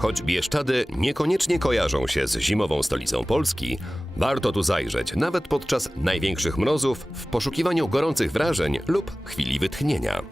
Choć Bieszczady niekoniecznie kojarzą się z zimową stolicą Polski, warto tu zajrzeć nawet podczas największych mrozów w poszukiwaniu gorących wrażeń lub chwili wytchnienia.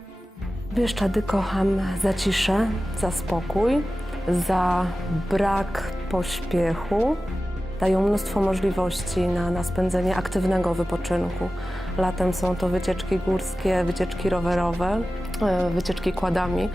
Bieszczady kocham za ciszę, za spokój, za brak pośpiechu. Dają mnóstwo możliwości na, na spędzenie aktywnego wypoczynku. Latem są to wycieczki górskie, wycieczki rowerowe, e, wycieczki kładami.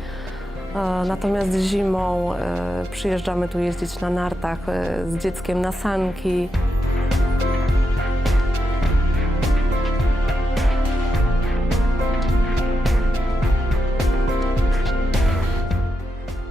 Natomiast zimą e, przyjeżdżamy tu jeździć na nartach e, z dzieckiem na sanki.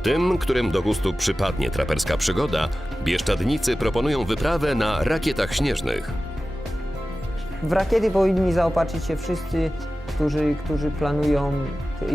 Tym, którym do gustu przypadnie traperska przygoda, bieszczadnicy proponują wyprawę na rakietach śnieżnych. W rakiety powinni zaopatrzyć się wszyscy, którzy, którzy planują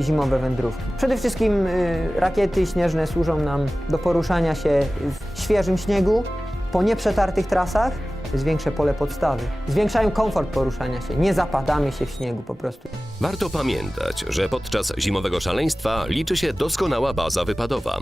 zimowe wędrówki. Przede wszystkim y, rakiety śnieżne służą nam do poruszania się w świeżym śniegu, po nieprzetartych trasach, zwiększe pole podstawy. Zwiększają komfort poruszania się, nie zapadamy się w śniegu po prostu. Warto pamiętać, że podczas zimowego szaleństwa liczy się doskonała baza wypadowa.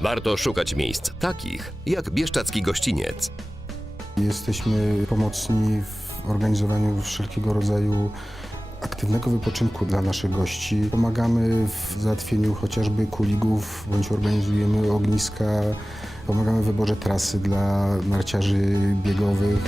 Warto szukać miejsc takich jak bieszczacki gościniec. Jesteśmy pomocni w organizowaniu wszelkiego rodzaju aktywnego wypoczynku dla naszych gości. Pomagamy w załatwieniu chociażby kuligów, bądź organizujemy ogniska. Pomagamy w wyborze trasy dla narciarzy biegowych.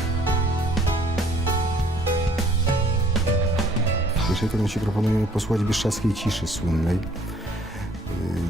W pierwszej kolejności proponujemy posłuchać bieszczackiej ciszy słynnej. Y,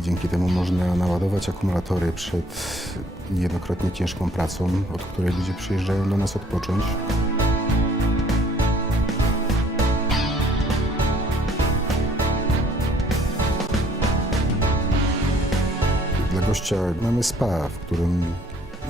Dzięki temu można naładować akumulatory przed niejednokrotnie ciężką pracą, od której ludzie przyjeżdżają do nas odpocząć. Mamy spa, w którym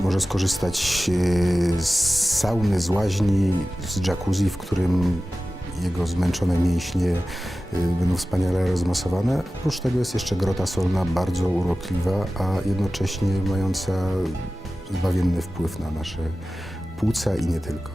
może skorzystać e, z sauny, z łaźni, z jacuzzi, w którym jego zmęczone mięśnie e, będą wspaniale rozmasowane. Oprócz tego jest jeszcze grota solna, bardzo urokliwa, a jednocześnie mająca zbawienny wpływ na nasze płuca i nie tylko.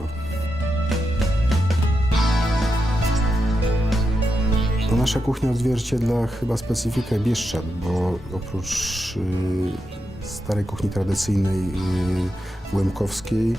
No, nasza kuchnia odzwierciedla chyba specyfikę Bieszczad, bo oprócz y, starej kuchni tradycyjnej y, łemkowskiej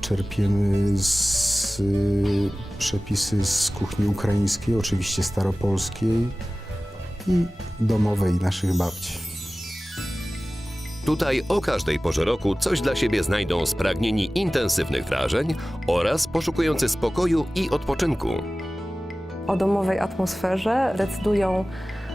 czerpiemy z, y, przepisy z kuchni ukraińskiej, oczywiście staropolskiej i domowej naszych babci. Tutaj o każdej porze roku coś dla siebie znajdą spragnieni intensywnych wrażeń oraz poszukujący spokoju i odpoczynku. O domowej atmosferze decydują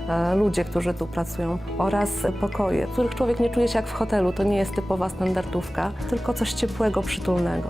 e, ludzie, którzy tu pracują oraz pokoje, w których człowiek nie czuje się jak w hotelu. To nie jest typowa standardówka, tylko coś ciepłego, przytulnego.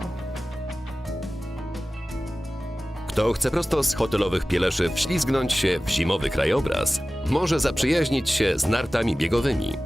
Kto chce prosto z hotelowych pieleszy wślizgnąć się w zimowy krajobraz, może zaprzyjaźnić się z nartami biegowymi.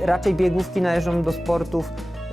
Raczej biegówki należą do sportów,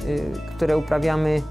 y, które uprawiamy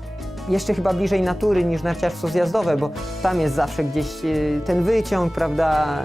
jeszcze chyba bliżej natury niż narciarstwo zjazdowe, bo tam jest zawsze gdzieś y, ten wyciąg, prawda?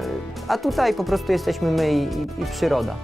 A tutaj po prostu jesteśmy my i, i, i przyroda.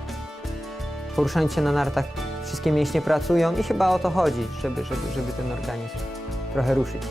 Poruszając się na nartach, wszystkie mięśnie pracują i chyba o to chodzi, żeby, żeby, żeby ten organizm trochę ruszyć.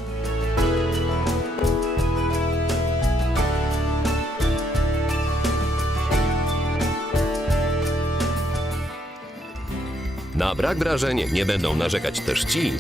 Na brak wrażeń nie będą narzekać też ci,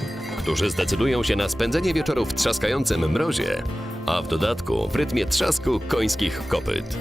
którzy zdecydują się na spędzenie wieczoru w trzaskającym mrozie, a w dodatku w rytmie trzasku końskich kopyt.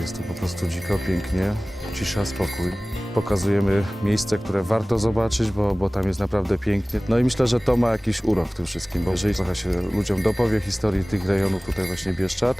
Jest tu po prostu dziko, pięknie, cisza, spokój. Pokazujemy miejsce, które warto zobaczyć, bo, bo tam jest naprawdę pięknie. No i myślę, że to ma jakiś urok w tym wszystkim, bo jeżeli trochę się ludziom dopowie historii tych rejonów tutaj właśnie Bieszczad,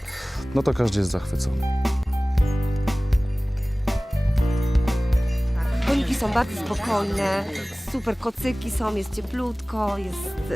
no to każdy jest zachwycony. Koniki są bardzo spokojne, super kocyki są, jest cieplutko, jest...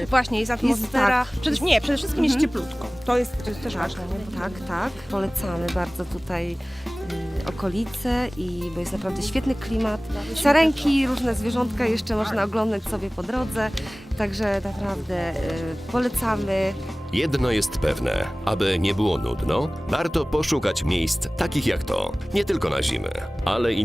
Yy, Właśnie, jest atmosfera. Jest, tak. przede, nie, przede wszystkim jest Mhm. cieplutko. To jest, to jest też tak, ważne. Nie? tak, tak. Polecamy bardzo tutaj yy, okolice, i, bo jest naprawdę świetny klimat. Sarenki, różne zwierzątka jeszcze można oglądać sobie po drodze, także naprawdę yy, polecamy. Jedno jest pewne, aby nie było nudno, warto poszukać miejsc takich jak to, nie tylko na zimę, ale i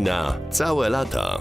na całe lata.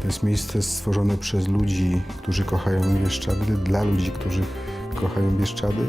To jest miejsce stworzone przez ludzi, którzy kochają Bieszczady, dla ludzi, którzy kochają Bieszczady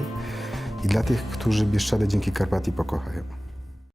i dla tych, którzy Bieszczady dzięki Karpatii pokochają.